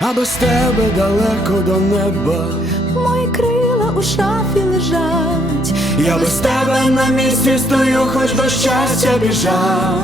а без тебе далеко до неба. Мої крила у шафі лежать. Я без тебе на місці стою, хоч до щастя біжав.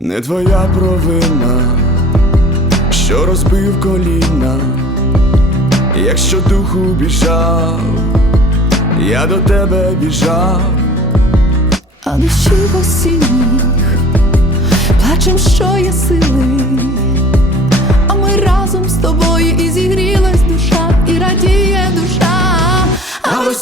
Не твоя провина, що розбив коліна, якщо духу біжав, я до тебе біжав. А дощів осінніх плачем, що є сили,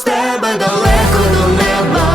тебе далеко до неба,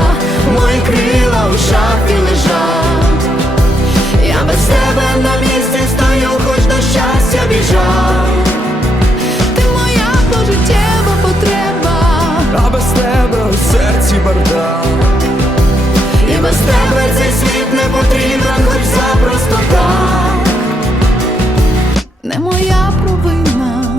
мої крила у шафі лежать. Я без тебе на місці стою, хоч до щастя біжав. ти моя пожиттєва потреба, А без тебе у серці бардак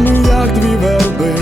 ми як дві верби.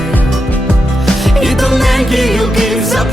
І тоненькі юки запились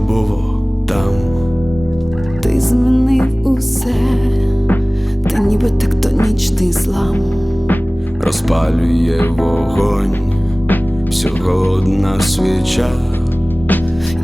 ти цілодобово там ти змінив усе, ти ніби тектонічний злам. Розпалює вогонь, всього одна свіча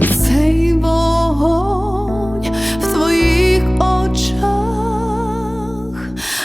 І цей вогонь в твоїх очах.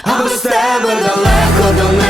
А без тебе далеко до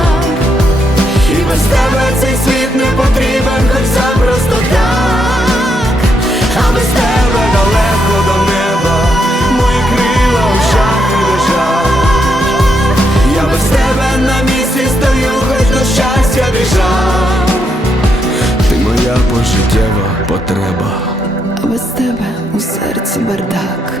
без тебе у серці бардак.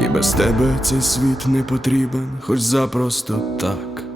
і без тебе цей світ не потрібен, хоч запросто так.